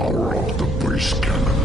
power of the brace cannon.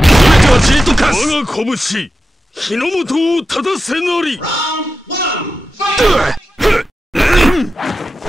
我が拳日の本を正せなり。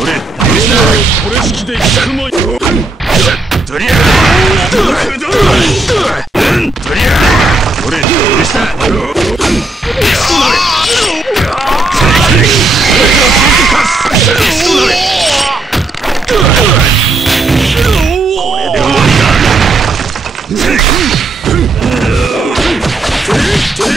俺これ式で引くまい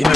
死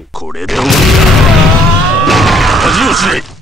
ぬこれで恥をしない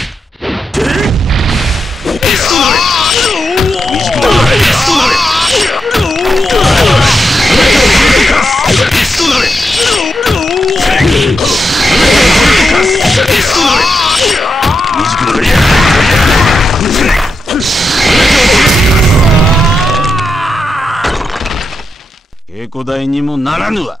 稽古台にもならぬわ。